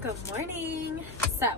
Good morning. So,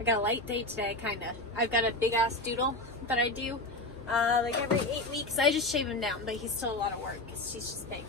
I got a light day today, kind of. I've got a big ass doodle that I do uh, like every eight weeks. I just shave him down, but he's still a lot of work because he's just big.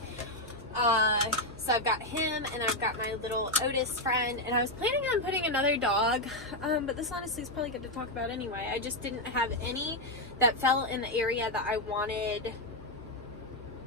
Uh, so I've got him, and I've got my little Otis friend, and I was planning on putting another dog, um, but this honestly is probably good to talk about anyway. I just didn't have any that fell in the area that I wanted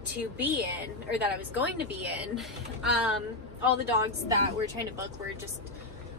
to be in or that I was going to be in. Um, all the dogs that we're trying to book were just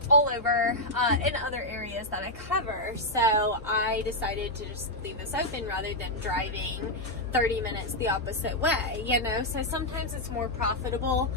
all over uh, in other areas that I cover. So I decided to just leave this open rather than driving 30 minutes the opposite way, you know? So sometimes it's more profitable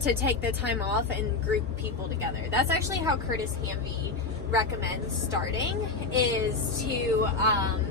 to take the time off and group people together. That's actually how Curtis Hamby recommends starting is to, um,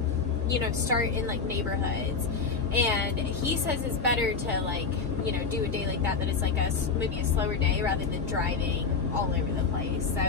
you know, start in like neighborhoods and he says it's better to like you know do a day like that that it's like a maybe a slower day rather than driving all over the place. So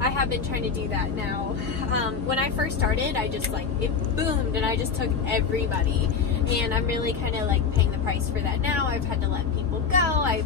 i have been trying to do that now. Um, when i first started i just like it boomed and i just took everybody. And i'm really kind of like paying the price for that now. I've had to let people go. I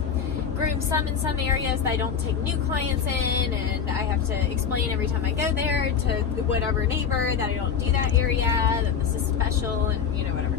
groom some in some areas that i don't take new clients in and i have to explain every time i go there to whatever neighbor that i don't do that area that this is special and you know whatever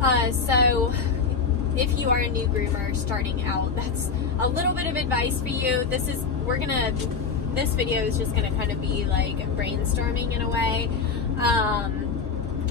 uh, so if you are a new groomer starting out, that's a little bit of advice for you. This is, we're gonna, this video is just gonna kind of be like brainstorming in a way. Um,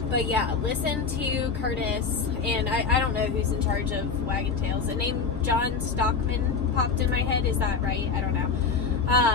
but yeah, listen to Curtis, and I, I don't know who's in charge of Wag'n Tails. The name John Stockman popped in my head. Is that right? I don't know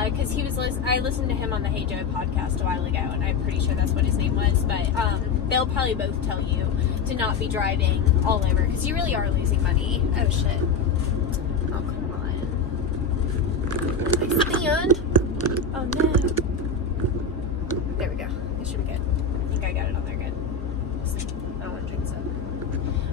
because uh, he was I listened to him on the Hey Joe podcast a while ago, and I'm pretty sure that's what his name was. But um, they'll probably both tell you to not be driving all over because you really are losing money. Oh shit! Oh come on! I stand. Oh no! There we go. It should be good. I think I got it on there good. I want to drink so.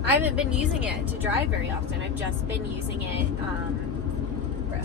I haven't been using it to drive very often. I've just been using it, um, bro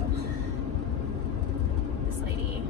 lady.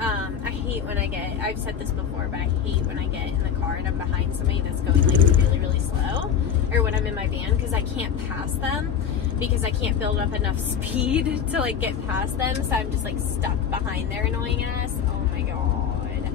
Um, I hate when I get, I've said this before, but I hate when I get in the car and I'm behind somebody that's going like really, really slow. Or when I'm in my van because I can't pass them because I can't build up enough speed to like get past them. So I'm just like stuck behind their annoying ass. Oh my god.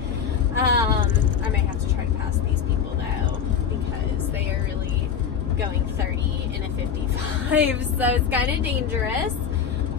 Um, I might have to try to pass these people though because they are really going 30 in a 55. So it's kind of dangerous.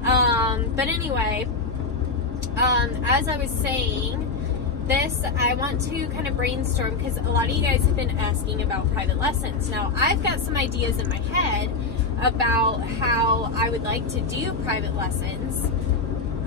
Um, but anyway, um, as I was saying, this I want to kind of brainstorm because a lot of you guys have been asking about private lessons. Now, I've got some ideas in my head about how I would like to do private lessons.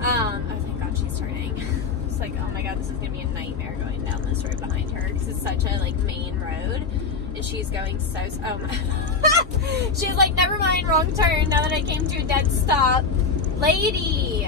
Um, oh, thank God she's turning. It's like, oh my God, this is gonna be a nightmare going down this road behind her because it's such a like main road, and she's going so. Oh my. she's like, never mind, wrong turn. Now that I came to a dead stop, lady.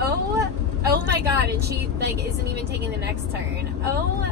Oh, oh my god, and she like isn't even taking the next turn. Oh.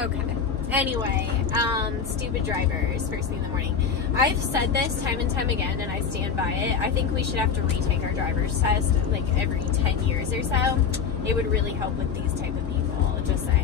Okay. Anyway, um, stupid drivers first thing in the morning. I've said this time and time again, and I stand by it. I think we should have to retake our driver's test like every 10 years or so. It would really help with these type of people. Just saying.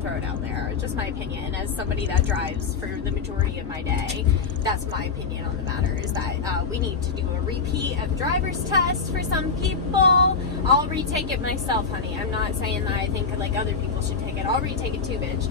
Throw it out there. Just my opinion as somebody that drives for the majority of my day. That's my opinion on the matter. Is that uh, we need to do a repeat of driver's test for some people. I'll retake it myself, honey. I'm not saying that I think like other people should take it. I'll retake it too, bitch.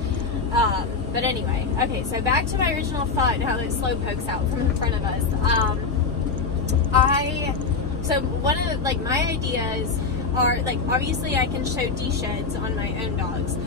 Um, but anyway, okay, so back to my original thought and how that slow pokes out from in front of us. Um, I, so one of the, like my ideas are like obviously I can show de-sheds on my own dogs,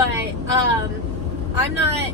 but um, I'm not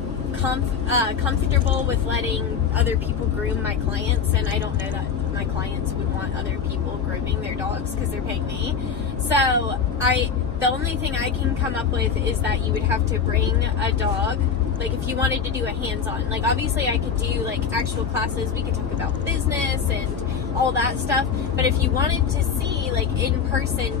comf- uh, comfortable with letting other people groom my clients, and I don't know that my clients would want other people grooming their dogs because they're paying me. So I the only thing I can come up with is that you would have to bring a dog. Like if you wanted to do a hands-on, like obviously I could do like actual classes. We could talk about business and all that stuff. But if you wanted to see like in-person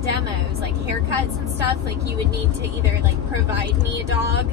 demos, like haircuts and stuff, like you would need to either like provide me a dog.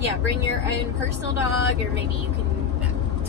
Yeah, bring your own personal dog, or maybe you can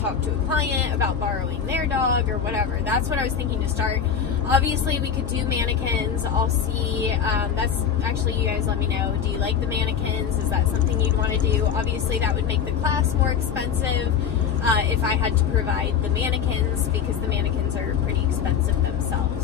talk to a client about borrowing their dog or whatever. That's what I was thinking to start. Obviously, we could do mannequins. I'll see. Um, that's actually, you guys let me know. Do you like the mannequins? Is that something you'd want to do? Obviously, that would make the class more expensive uh, if I had to provide the mannequins because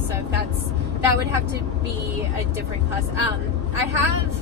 like that's that would have to be a different class. Um, I have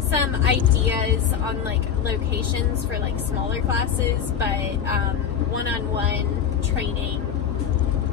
some ideas on like locations for like smaller classes, but um, one-on-one training,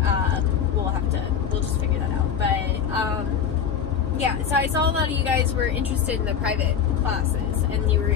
um, we'll have to we'll just figure that out. But um, yeah, so I saw a lot of you guys were interested in the private classes, and you were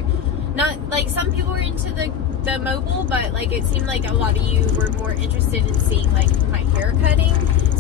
not like some people were into the the mobile, but like it seemed like a lot of you were more interested in seeing like my hair cutting.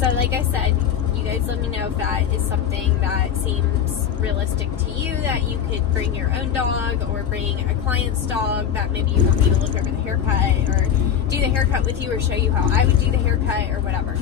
So like I said, you guys let me know if that is something that seems realistic to you that you could bring your own dog or bring a client's dog that maybe you want me to look over the haircut or do the haircut with you or show you how I would do the haircut or whatever.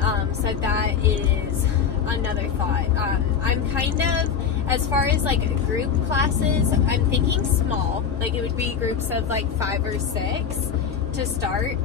Um, so that is another thought. Um, I'm kind of, as far as like group classes, I'm thinking small. Like it would be groups of like five or six to start.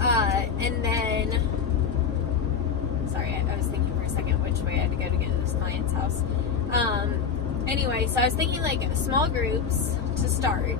Uh, and then, sorry, I, I, was thinking for a second which way I had to go to get to this client's house. Um, anyway, so I was thinking like small groups to start.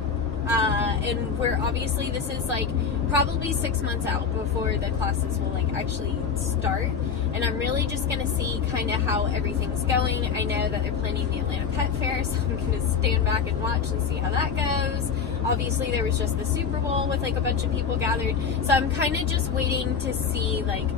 Uh, and we're obviously this is like probably six months out before the classes will like actually start and i'm really just to see kind of how everything's going i know that they're planning the atlanta pet fair so i'm to stand back and watch and see how that goes obviously there was just the super bowl with like a bunch of people gathered so i'm kind of just waiting to see like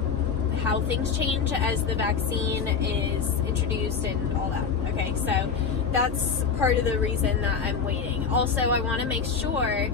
how things change as the vaccine is introduced and all that okay so that's part of the reason that I'm waiting. Also, I want to make sure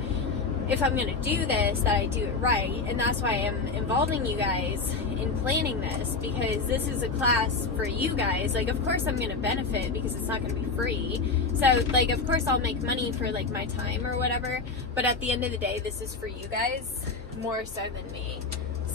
if I'm going to do this that I do it right, and that's why I'm involving you guys in planning this because this is a class for you guys. Like, of course, I'm going to benefit because it's not going to be free. So, like, of course, I'll make money for like my time or whatever, but at the end of the day, this is for you guys more so than me.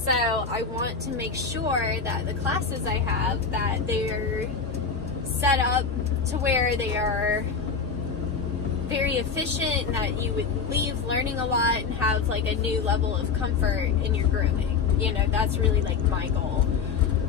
So, I want to make sure that the classes I have that they're set up to where they are very efficient and that you would leave learning a lot and have like a new level of comfort in your grooming. You know, that's really like my goal.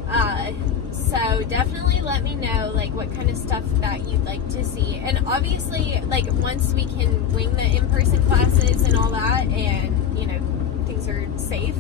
Uh, so definitely let me know like what kind of stuff that you'd like to see. And obviously, like once we can wing the in-person classes and all that, and you know things are safe,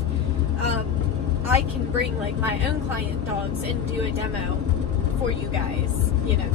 I can bring like my own client dogs and do a demo for you guys. You know,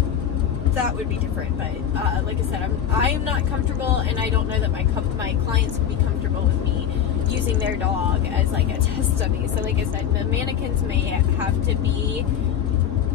that would be different. But uh, like I said, I'm I am not comfortable, and I don't know that my my clients would be comfortable with me using their dog as like a test dummy. So like I said, the mannequins may have to be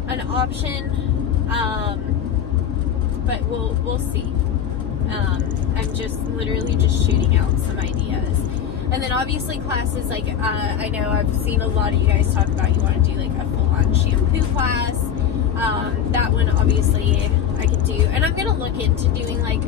an option, um, but we'll we'll see. Um, I'm just literally just shooting out some ideas. And then obviously classes like uh, I know I've seen a lot of you guys talk about you want to do like a full on shampoo class. Um, that one obviously I could do. And I'm gonna look into doing like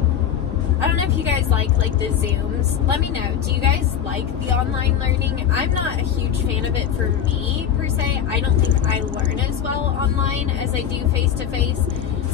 I don't know if you guys like like the Zooms. Let me know. Do you guys like the online learning? I'm not a huge fan of it for me per se. I don't think I learn as well online as I do face to face.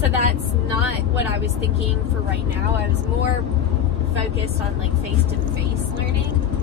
So that's not what I was thinking for right now. I was more focused on like face to face learning.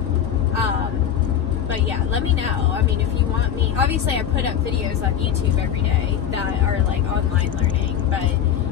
Um, but yeah, let me know. I mean, if you want me, obviously I put up videos on YouTube every day that are like online learning, but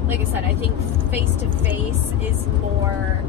like I said, I think face to face is more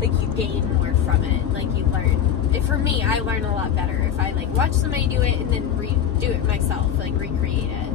like you gain more from it. Like you learn. If, for me, I learn a lot better if I like watch somebody do it and then redo it myself, like recreate it.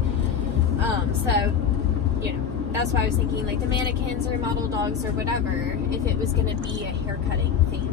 Um, so you know, that's why I was thinking like the mannequins or model dogs or whatever. If it was to be a haircutting themed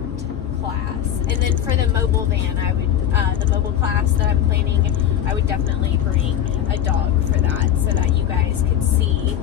class, and then for the mobile van, I would uh, the mobile class that I'm planning, I would definitely bring a dog for that so that you guys could see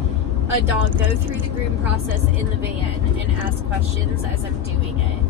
a dog go through the groom process in the van and ask questions as I'm doing it.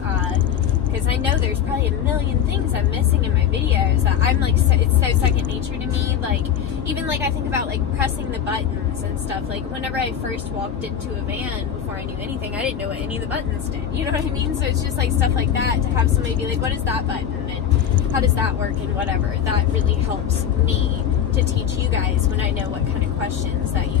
Because uh, I know there's probably a million things I'm missing in my videos that I'm like, so, it's so second nature to me. Like, even like I think about like pressing the buttons and stuff. Like, whenever I first walked into a van before I knew anything, I didn't know what any of the buttons did. You know what I mean? So it's just like stuff like that to have somebody be like, what is that button? And how does that work? And whatever. That really helps me to teach you guys when I know what kind of questions that you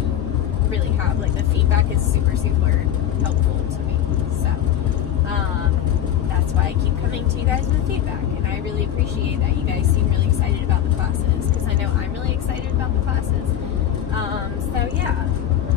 really have. Like the feedback is super, super helpful to me. So um, that's why I keep coming to you guys with feedback. And I really appreciate that you guys seem really excited about the classes because I know I'm really excited about the classes. Um, so yeah,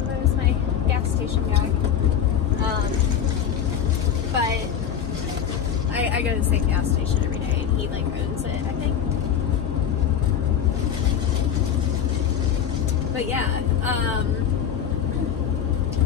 there's my gas station bag. Um, but I, go to the same gas station every day and he like owns it, I think. but yeah, um,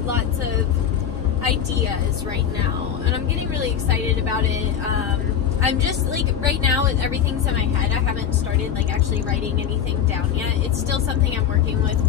lots of ideas right now, and I'm getting really excited about it. Um, I'm just like right now, with everything's in my head. I haven't started like actually writing anything down yet. It's still something I'm working with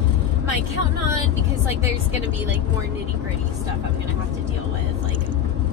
my accountant on because like there's gonna be like more nitty gritty stuff I'm gonna have to deal with, like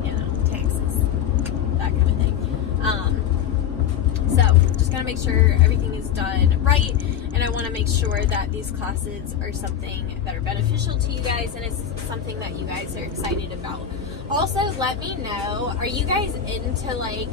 you know taxes, that kind of thing. Um, so just gotta make sure everything is done right and I want to make sure that these classes are something that are beneficial to you guys and it's something that you guys are excited about. Also, let me know, are you guys into like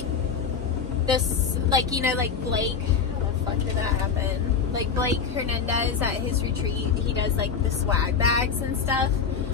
this, like, you know, like Blake, how the fuck did that happen? Like Blake Hernandez at his retreat, he does like the swag bags and stuff.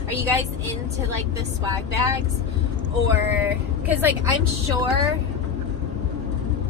Are you guys into like the swag bags? Or, cause like I'm sure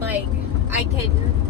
like I could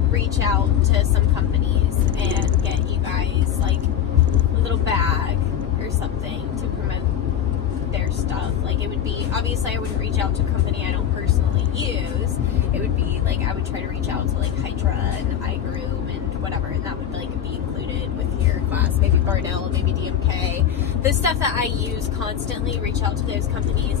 reach out to some companies and get you guys like a little bag or something to promote their stuff. Like it would be obviously I wouldn't reach out to a company I don't personally use. It would be like I would try to reach out to like Hydra and iGroom and whatever, and that would like be included with your class. Maybe Bardel, maybe DMK. The stuff that I use constantly. Reach out to those companies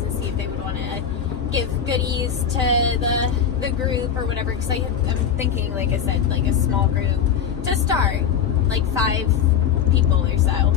and see if they would want to give goodies to the the group or whatever because I'm thinking like I said like a small group to start like five people or so.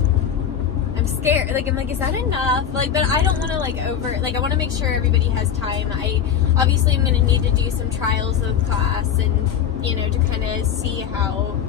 I'm scared like I'm like is that enough like but I don't want to like over like I want to make sure everybody has time. I obviously I'm gonna need to do some trials of class and you know to kind of see how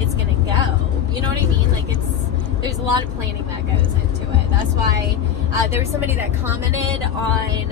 it's gonna go. You know what I mean? Like it's there's a lot of planning that goes into it. That's why uh, there was somebody that commented on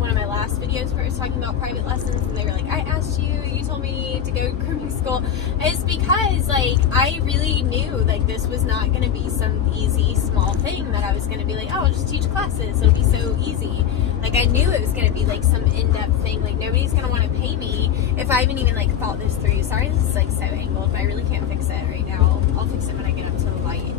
one of my last videos where I was talking about private lessons and they were like, I asked you, you told me to go to grooming school. It's because like I really knew like this was not gonna be some easy small thing that I was gonna be like, oh I'll just teach classes, it'll be so easy. Like I knew it was gonna be like some in-depth thing, like nobody's gonna wanna pay me if I haven't even like thought this through. Sorry this is like so angled, but I really can't fix it right now. I'll fix it when I get up to the light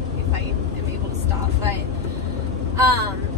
if I am able to stop. But um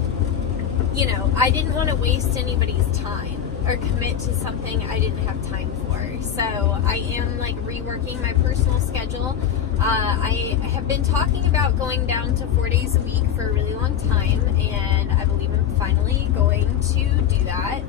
you know, I didn't want to waste anybody's time or commit to something I didn't have time for. So I am like reworking my personal schedule. Uh, I have been talking about going down to four days a week for a really long time, and I believe I'm finally going to do that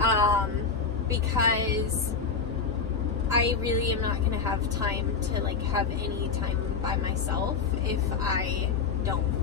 um, because I really am not going to have time to like have any time by myself if I don't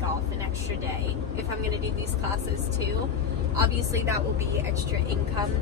take off an extra day if I'm going to do these classes too. Obviously, that will be extra income,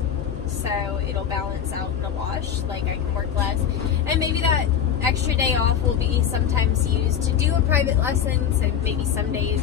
so it'll balance out in the wash. Like, I can work less. And maybe that extra day off will be sometimes used to do a private lesson, so maybe some days.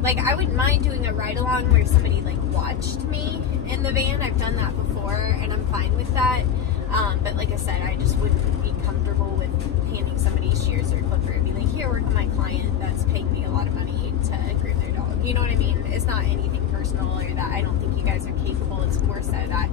Like, I wouldn't mind doing a ride along where somebody, like, watched me in the van. I've done that before, and I'm fine with that. Um, but like I said, I just wouldn't be comfortable with handing somebody shears or a clipper and be like, here, work with my client that's paying me a lot of money to groom their dog. You know what I mean? It's not anything personal or that I don't think you guys are capable. It's more so that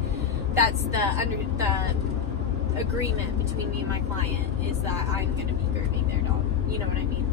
that's the under the agreement between me and my client is that I'm going to be grooming their dog. You know what I mean?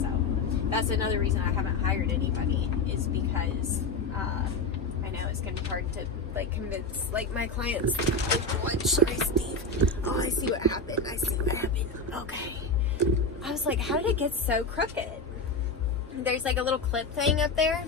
So that's another reason I haven't hired anybody is because uh, I know it's going to be hard to like convince like my clients. What? Sorry, Steve. Oh, I see what happened. I see what happened. Okay. I was like, how did it get so crooked? There's like a little clip thing up there,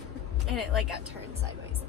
and it like got turned sideways.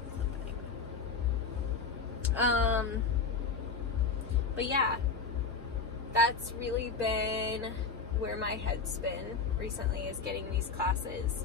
Um, but yeah, that's really been where my head's been recently is getting these classes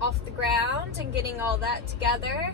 off the ground and getting all that together.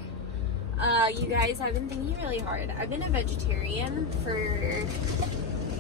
Uh, you guys, I've been thinking really hard. I've been a vegetarian for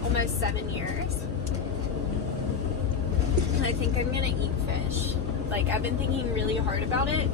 almost seven years. I think I'm gonna eat fish. Like, I've been thinking really hard about it.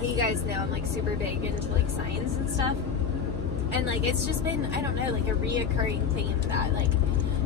You guys know I'm like super big into like science and stuff. And like, it's just been, I don't know, like a reoccurring theme that like,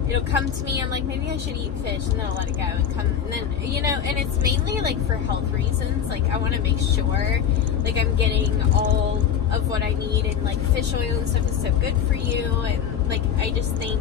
it'll come to me. I'm like, maybe I should eat fish, and then I'll let it go and come. And then, you know, and it's mainly like for health reasons. Like, I want to make sure, like, I'm getting all of what I need, and like fish oil and stuff is so good for you. And like, I just think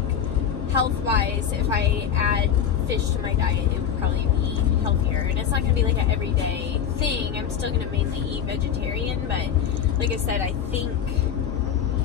health wise, if I add fish to my diet, it probably be healthier. And it's not going to be like an everyday thing. I'm still going to mainly eat vegetarian, but like I said, I think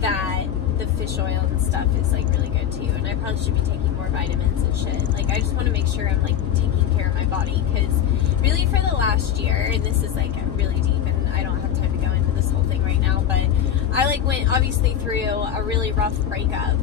that the fish oil and stuff is like really good too. And I probably should be taking more vitamins and shit. Like I just want to make sure I'm like taking care of my body because really for the last year, and this is like really deep, and I don't have time to go into this whole thing right now, but I like went obviously through a really rough breakup.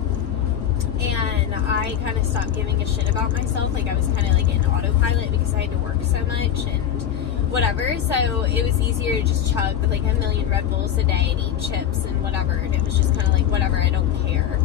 And I kind of stopped giving a shit about myself. Like I was kind of like in autopilot because I had to work so much and whatever. So it was easier to just chug like a million Red Bulls a day and eat chips and whatever. And it was just kind of like whatever. I don't care.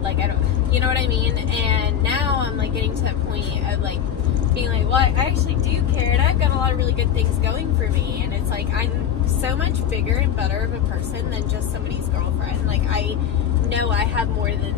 Like I don't, you know what I mean? And now I'm like getting to that point of like being like, well, I actually do care, and I've got a lot of really good things going for me. And it's like I'm so much bigger and better of a person than just somebody's girlfriend. Like I know I have more than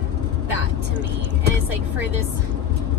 that to me. And it's like for this,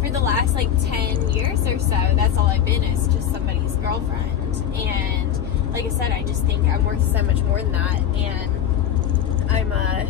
for the last like 10 years or so, that's all I've been is just somebody's girlfriend. And like I said, I just think I'm worth so much more than that. And I'm uh,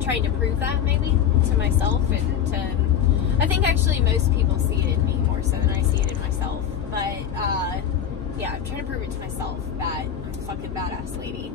trying to prove that maybe to myself and to, I think actually most people see it in me more so than I see it in myself. But uh, yeah, I'm trying to prove it to myself that I'm a fucking badass lady.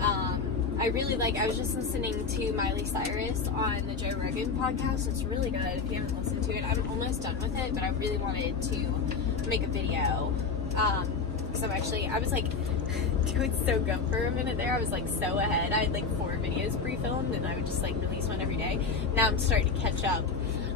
Um, I really like. I was just listening to Miley Cyrus on the Joe Rogan podcast. It's really good. If you haven't listened to it, I'm almost done with it, but I really wanted to make a video. Um, so I'm actually, I was like doing so good for a minute there. I was like so ahead. I had like four videos pre-filmed, and I would just like release one every day. Now I'm starting to catch up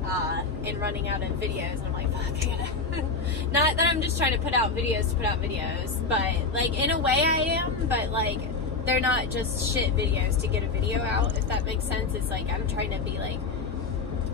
uh, and running out of videos. And I'm like, fuck, I gotta. Not that I'm just trying to put out videos to put out videos, but like in a way I am, but like they're not just shit videos to get a video out, if that makes sense. It's like I'm trying to be like,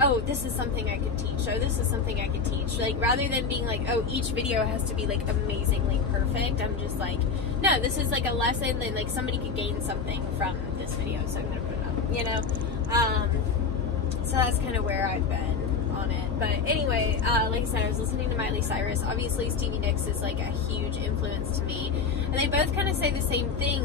oh, this is something I could teach. Oh, this is something I could teach. Like rather than being like, oh, each video has to be like amazingly perfect, I'm just like, no, this is like a lesson that like somebody could gain something from this video, so I'm gonna put it up. You know? Um, so that's kind of where I've been on it. But anyway, uh, like I said, I was listening to Miley Cyrus. Obviously, Stevie Nicks is like a huge influence to me, and they both kind of say the same thing.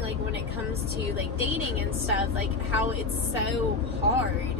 Like when it comes to like dating and stuff, like how it's so hard.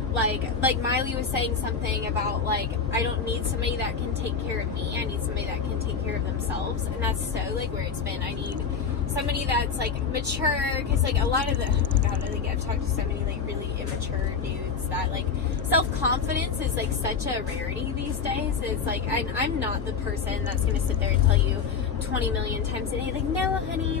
Like like Miley was saying something about like I don't need somebody that can take care of me. I need somebody that can take care of themselves, and that's so like where it's been. I need somebody that's like mature because like a lot of the oh God, like I've talked to so many like really immature dudes that like self confidence is like such a rarity these days. It's like I, I'm not the person that's gonna sit there and tell you 20 million times a day like no honey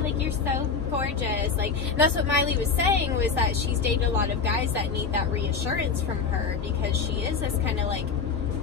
like you're so gorgeous like that's what miley was saying was that she's dated a lot of guys that need that reassurance from her because she is this kind of like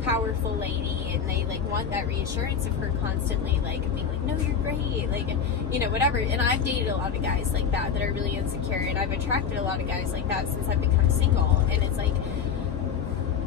powerful lady and they like want that reassurance of her constantly like being like no you're great like you know whatever. And i've dated a lot of guys like that that are really insecure and i've attracted a lot of guys like that since i've become single. And it's like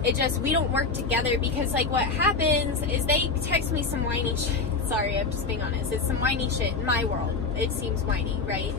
it just we don't work together because like what happens is they text me some whiny shit sorry i'm just being honest it's some whiny shit in my world. It seems whiny right?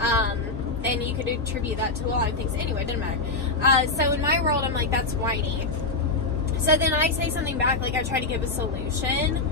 Um and you could attribute that to a lot of things. Anyway it doesn't matter. Uh, so in my world i'm like that's whiny so then I say something back, like I try to give a solution,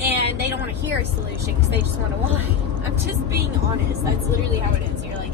and they don't want to hear a solution because they just want to lie. I'm just being honest. That's literally how it is. You're like,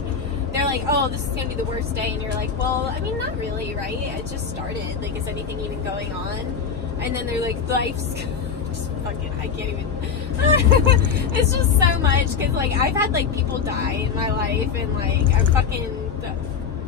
they're like, oh, this is gonna be the worst day, and you're like, well, I mean, not really, right? It just started. Like, is anything even going on? And then they're like, life's just fucking. I can't even. it's just so much because like I've had like people die in my life, and like I'm fucking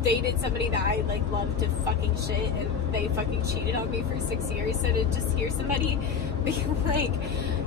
dated somebody that I like loved to fucking shit and they fucking cheated on me for six years. So to just hear somebody be like,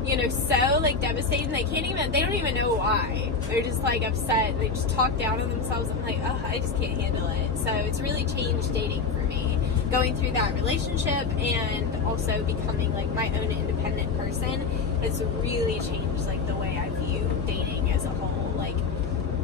you know, so like devastated, they can't even, they don't even know why. They're just like upset. They just talk down on themselves. I'm like, oh, I just can't handle it. So it's really changed dating for me. Going through that relationship and also becoming like my own independent person has really changed like the way I view dating as a whole. Like,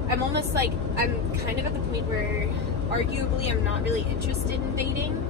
I'm almost like, I'm kind of at the point where arguably I'm not really interested in dating.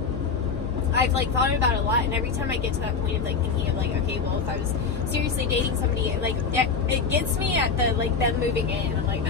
I've like thought about it a lot, and every time I get to that point of like thinking of like, okay, well, if I was seriously dating somebody, like it, it gets me at the like them moving in. I'm like,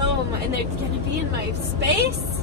oh, my, and they're gonna be in my space.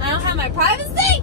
I don't have my privacy.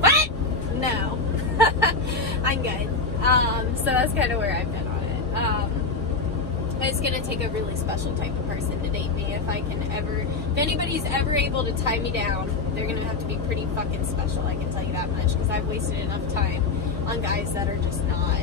What? No, I'm good. Um, so that's kind of where I've been on it. Um, it's gonna take a really special type of person to date me if I can ever if anybody's ever able to tie me down they're gonna have to be pretty fucking special I can tell you that much because I've wasted enough time on guys that are just not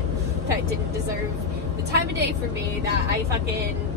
that didn't deserve the time of day for me that I fucking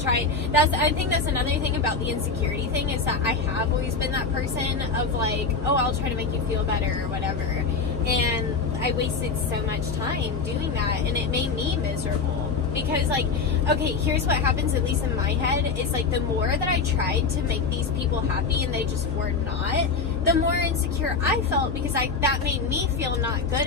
try. That's I think that's another thing about the insecurity thing is that I have always been that person of like, oh, I'll try to make you feel better or whatever, and I wasted so much time doing that, and it made me miserable because like okay here's what happens at least in my head is like the more that i tried to make these people happy and they just were not the more insecure i felt because i that made me feel not good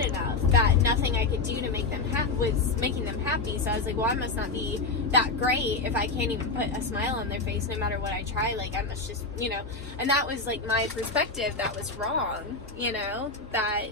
enough that nothing i could do to make them happy was making them happy. So i was like well i must not be that great if i can't even put a smile on their face no matter what i try. Like i must just you know and that was like my perspective that was wrong you know that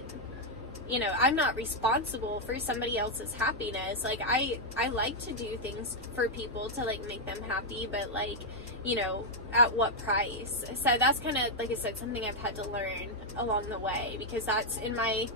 you know i'm not responsible for somebody else's happiness. Like i i like to do things for people to like make them happy but like you know at what price? So that's kind of like i said something i've had to learn along the way because that's in my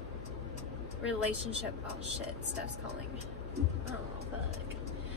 relationship. Oh shit steph's calling. Oh fuck.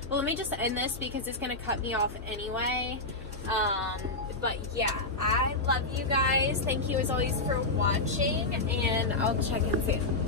Well let me just end this because it's gonna cut me off anyway um but yeah i love you guys. Thank you as always for watching and i'll check in soon